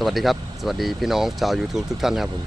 สวัสดีครับ สวัสดีพี่น้องชาว YouTube ทุกท่านนะครับผม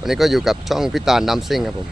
วันนี้ก็อยู่กับช่องพิตาลดัมซิ่งครับผม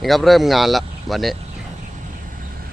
นี่ครับเริ่มงานละวันนี้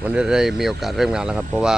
วันนี้ได้มีโอกาสเริ่มงานแล้วครับ เพราะว่า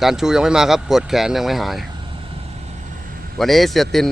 จานชูยังไม่มาครับปวดแขนยังไม่หาย วันนี้เสียติน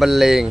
บรรเลง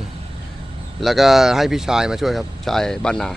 แล้วก็ให้พี่ชายมาช่วยครับ ชายบ้านนา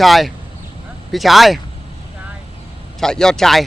ชาย พี่ชาย ชายยอดชาย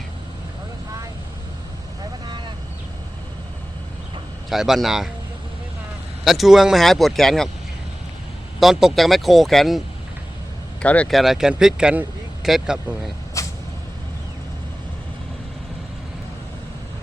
ชายบ้านนาจันชูยังไม่หายปวดแขนครับ ตอนตกจากแมคโครแขนเขาเรียกแขนอะไรแขนพลิกแขนเคล็ดครับ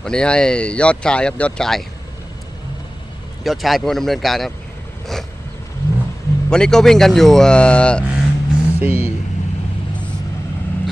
วันนี้ให้ยอดชายครับยอดชาย ยอดชายเป็นคนดำเนินการครับ วันนี้ก็วิ่งกันอยู่สี่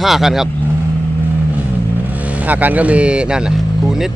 ห้าคันครับห้าคันก็มีนั่นน่ะครูนิด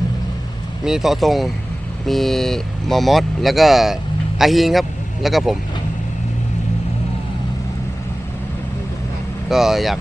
มีทอทง มีมอมอสแล้วก็อาฮิงครับ แล้วก็ผม ก็อยาก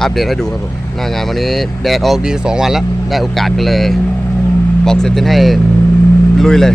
อัปเดตให้ดูครับผม หน้างานวันนี้แดดออกดีสองวันแล้ว ได้โอกาสกันเลย บอกเซตินให้ลุยเลย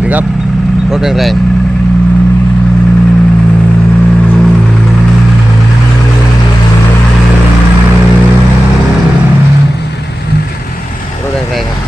นี่ครับ รถแรงๆ รถแรงๆครับ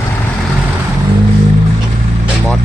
เป็นมอส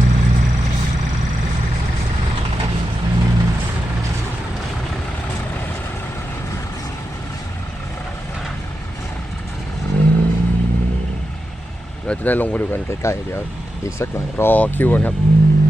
เราจะได้ลงไปดูกันใกล้ๆเดี๋ยวอีกสักหน่อยรอคิวกันครับ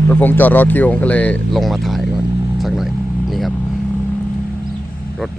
รถผมจอดรอคิวผมก็เลยลงมาถ่ายก่อนสักหน่อยนี่ครับ รถ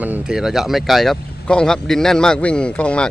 มันเทระยะไม่ไกลครับคล่องครับดินแน่นมากวิ่งคล่องมาก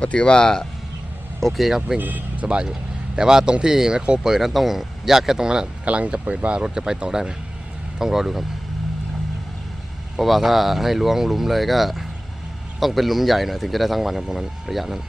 ก็ถือว่าโอเคครับวิ่งสบายอยู่ แต่ว่าตรงที่แมคโครเปิดนั้นต้องยากแค่ตรงนั้นนะกำลังจะเปิดว่ารถจะไปต่อได้ไหมต้องรอดูครับ เพราะว่าถ้าให้ล้วงหลุมเลยก็ ต้องเป็นหลุมใหญ่หน่อยถึงจะได้ทั้งวันครับตรงนั้นระยะนั้น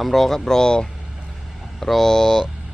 ทำรอครับรอรอ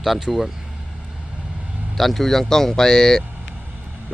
จานชูครับจานชูยังต้องไป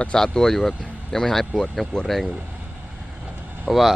รักษาตัวอยู่ครับยังไม่หายปวดยังปวดแรงอยู่ เพราะว่า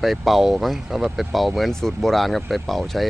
ไปเป่ามั้งเขาว่าไปเป่าเหมือนสูตรโบราณครับไปเป่าใช้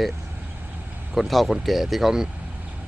คนเฒ่าคนแก่ที่เขา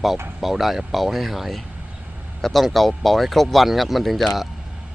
เป่าเป่าได้ครับเป่าให้หาย ก็ต้องเก่าเป่าให้ครบวันครับ มันถึงจะ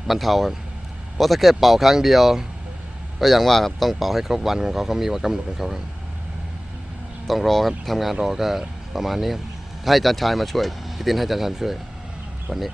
บรรเทาครับเพราะถ้าแค่เป่าครั้งเดียว ก็อย่างว่าครับต้องเป่าให้ครบวันของเขาเขามีวันกำหนดของเขาครับ ต้องรอครับทำงานรอก็ประมาณนี้ครับให้จารย์ชายมาช่วยพี่ตินให้จารย์ชายมาช่วย วันนี้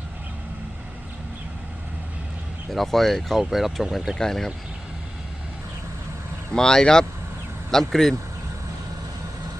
เดี๋ยวเราค่อยเข้าไปรับชมกันใกล้ๆนะครับ มาอีกครับดำกรีน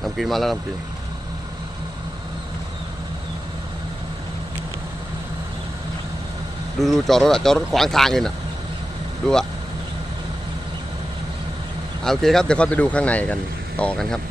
ดำกรีนมาแล้วดำกรีนดูดูจอดรถอะจอดรถขวางทางอยู่น่ะ ดูอะเอาโอเคครับ เดี๋ยวค่อยไปดูข้างในกันต่อกันครับ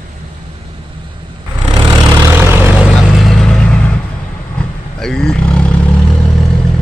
เอ้ย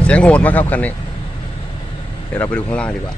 เสียงโหดมากครับคันนี้ เดี๋ยวเราไปดูข้างล่างดีกว่า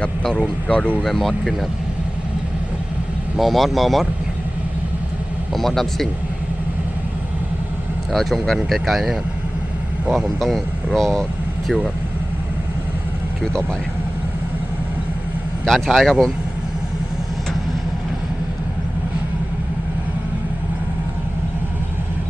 ครับต้องรูรอดูแมมมอสขึ้นครับมอมอสมอมอสมอมอสดัมซิ่งเดี๋ยวเราชมกันไกลๆนี่ครับ เพราะว่าผมต้องรอคิวครับ คิวต่อไปจานชายครับผม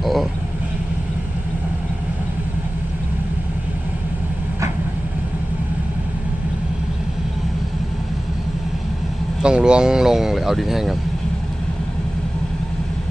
โอ้ ต้องล้วงลงหรือเอาดินแห้งครับ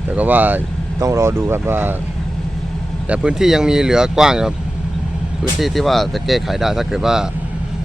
แต่ก็ว่าต้องรอดูครับว่า แต่พื้นที่ยังมีเหลือกว้างครับ พื้นที่ที่ว่าจะแก้ไขได้ถ้าเกิดว่า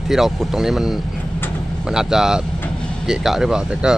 ที่เราขุดตรงนี้มันมันอาจจะเกะกะหรือเปล่า แต่ก็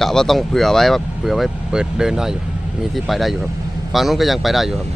กะว่าต้องเผื่อไว้ว่าเผื่อไว้เปิดเดินได้อยู่ มีที่ไปได้อยู่ครับฝั่งนู้นก็ยังไปได้อยู่ครับ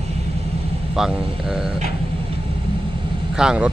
ฝั่งข้างรถ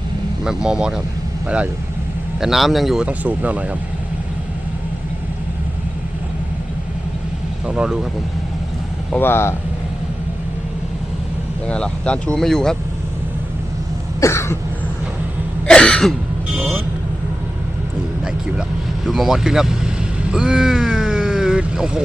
มอมอครับ ไปได้อยู่ แต่น้ำยังอยู่ต้องสูบหน่อยครับ ต้องรอดูครับผม เพราะว่ายังไงล่ะจานชูไม่อยู่ครับนี่ได้คิวแล้ว ดูมามอดขึ้นครับอืดโอ้โห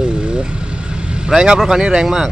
แรงครับรถคันนี้แรงมาก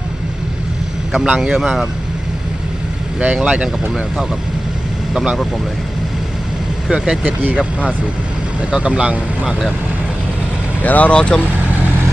กำลังเยอะมากครับ แรงไล่กันกับผมเลยเท่ากับกำลังรถผมเลย เครื่องแค่ 7e ครับ5สูบแต่ก็กำลังมากเลยครับ เดี๋ยวเรารอชม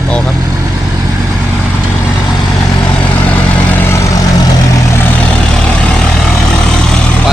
ต่อครับ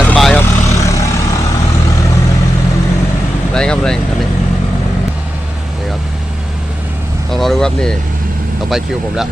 ายสบายครับ แรงครับแรงคันนี้นี่ครับ ต้องรอดูครับนี่ต่อไปคิวผมแล้ว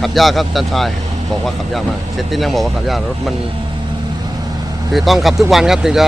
ขับยากครับจันชาย บอกว่าขับยากมากเซตติ้งยังบอกว่าขับยากรถมัน คือต้องขับทุกวันครับถึงจะ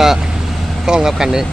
คล่องครับคันนี้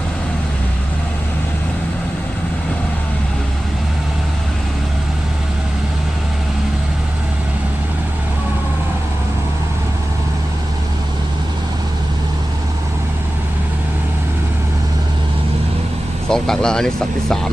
ส องตักแล้วอันนี้สักที่สาม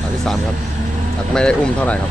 สักที่สามครับตักไม่ได้อุ้มเท่าไหร่ครับ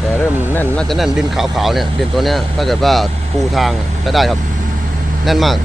แต่เริ่มแน่นน่าจะแน่นดินขาวๆเนี่ยดินตัวเนี้ยถ้าเกิดว่าปูทางใช้ได้ครับ แน่นมาก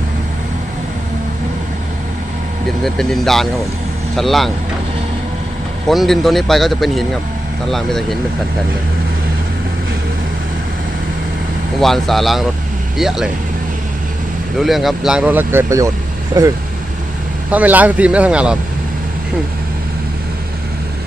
ดินเป็นเป็นดินดานครับผมชั้นล่างพ้นดินตัวนี้ไปก็จะเป็นหินครับชั้นล่างเป็นแต่หินเป็นแผ่นๆเลยเมื่อวานสาล้างรถเอี้ยเลยรู้เรื่องครับล้างรถแล้วเกิดประโยชน์ถ้าไม่ล้างสักทีไม่ทำงานหรอก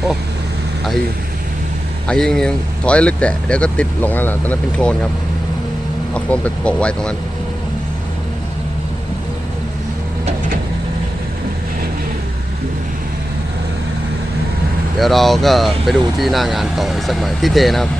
โอ้ไอไอาฮิงนี่ถอยลึกแต่เดี๋ยวก็ติดลงนั่นแหละตอนนั้นเป็นโคลนครับเอาโคลนไปโปะไว้ตรงนั้น เดี๋ยวเราก็ไปดูที่หน้างานต่ออีกสักหน่อยที่เทนะครับ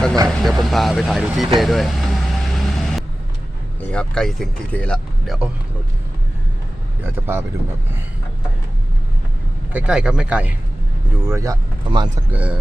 สักหน่อยเดี๋ยวผมพาไปถ่ายดูที่เทด้วย นี่ครับใกล้ถึงที่เทแล้วเดี๋ยวรถเดี๋ยวจะพาไปดูครับ ใกล้ๆครับไม่ไกลอยู่ระยะประมาณสักเออ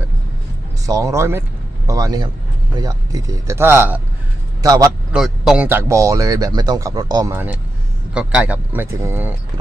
สองร้อยเมตรประมาณนี้ครับ ระยะที่เทแต่ถ้าถ้าวัดโดยตรงจากบ่อเลยแบบไม่ต้องขับรถอ้อมมาเนี่ย ก็ใกล้ครับไม่ถึง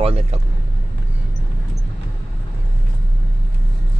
ร้อยเมตรครับ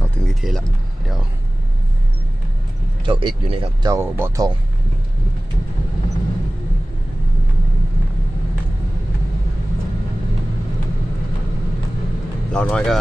เรา ถึงดีเทลแล้วเดี๋ยว เจ้าเอกอยู่นี่ครับ เจ้าบอทองเราน้อยก็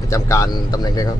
ประจำการตำแหน่งเลยครับ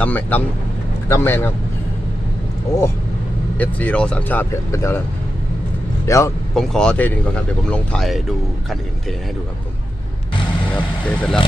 ดัมแมนดัมดัมแมนครับ โอ้เอฟซีรอสามชาติเป็นแถวนั้นเดี๋ยวผมขอเทดินก่อนครับ เดี๋ยวผมลงถ่ายดูคันอื่นเทให้ดูครับผมนะครับเทเสร็จแล้ว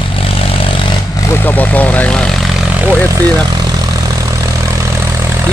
พูดกระบอกทองแรงมากโอเอฟซีนะ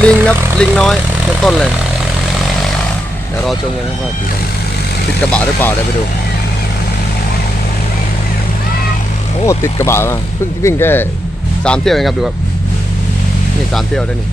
ลิงครับลิงน้อยต้นต้นเลยเดี๋ยวรอชมกันนะว่าติดกันติดกระบะหรือเปล่าเดี๋ยวไปดู โอ้ติดกระบะมาเพิ่งวิ่งแค่สามเที่ยวเองครับดูครับนี่สามเที่ยวได้นี่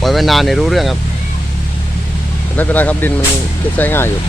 ปล่อยไว้นานเนี่ยรู้เรื่องครับไม่เป็นไรครับดินมันใช้ง่ายอยู่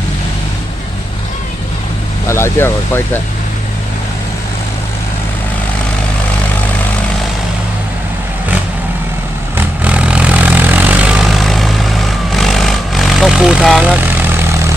หลายๆเที่ยวก็ค่อยแตะ ต้องปูทางครับ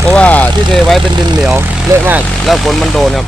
เพราะว่าที่เทไว้เป็นดินเหนียวเละมาก แล้วฝนมันโดนครับ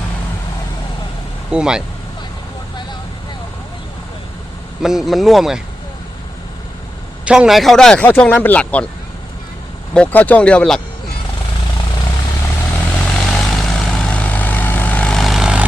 ปูใหม่ มันมันน่วมไง ช่องไหนเข้าได้เข้าช่องนั้นเป็นหลักก่อน บกเข้าช่องเดียวเป็นหลัก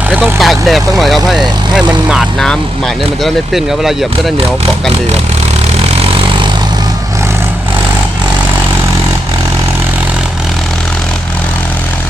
ไม่ต้องตากแดดสักหน่อยครับให้ให้มันหมาดน้ำหมาดเนี่ยมันจะได้ไม่ปิ้นครับเวลาเหยียบจะได้เหนียวเกาะกันดีครับ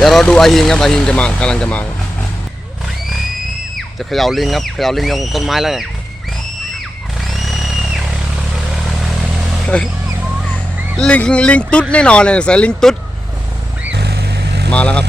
ดี๋ยวเราดูอาฮิงครับอาฮิงจะมากำลังจะมา จะเขย่าลิงครับเขย่าลิงลงต้นไม้แล้วไงลิงลิงตุ๊ดแน่นอนเลยใส่ลิงตุ๊ดมาแล้วครับ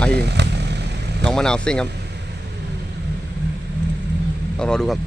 อาฮิงน้องมะนาวซิ่งครับต้องรอดูครับ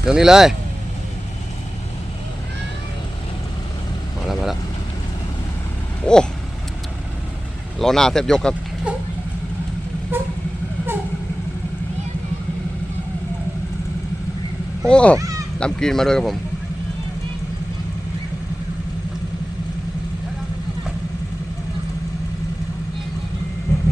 เดี๋ยวนี้เลยมาแล้วมาแล้วโอ้ ล้อหน้าแทบยกครับ โอ้ดำกรีนมาด้วยครับผม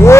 โอ้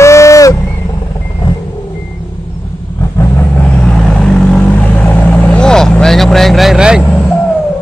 ย แรงแรงแรง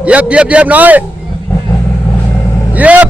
เห ยียบเยียบเยียบหน่อยเยียบ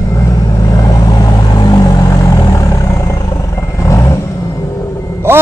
โอ้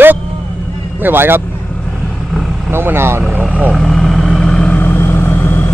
ยก ไม่ไหวครับ น้องมะนาวเนี่ยโอ้โห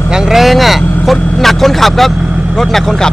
อย่างแรงอะ คนหนักคนขับครับ รถหนักคนขับ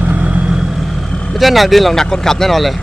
ไม่ใช่หนักดินหรอกหนักคนขับแน่นอนเลย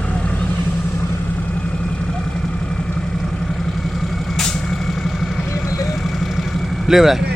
ลืมอะไร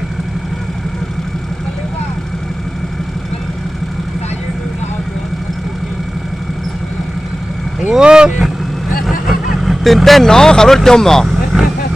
ตื่นเต้นเนาะขับรถจมเหรอ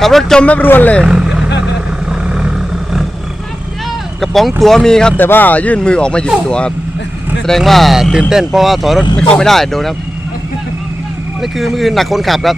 ขับรถจมแบบรวนเลย กระป๋องตัวมีครับ แต่ว่ายื่นมือออกมาหยิบตัวครับแสดงว่าตื่นเต้นเพราะว่าถอยรถไม่เข้าไม่ได้โดนครับนี่คือมือหนักคนขับครับ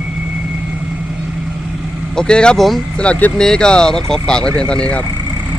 โอเคครับผมสำหรับคลิปนี้ก็ต้องขอฝากไว้เพียงเท่านี้ครับ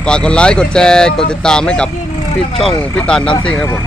ฝากกดไลค์กดแชร์กดติดตามให้กับพี่ช่องพี่ตาลน้ำซิ่งครับผม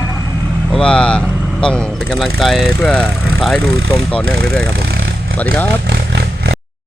เพราะว่า ต้องเป็นกำลังใจเพื่อถ่ายให้ดูชมต่อเนื่องเรื่อยๆครับผม สวัสดีครับ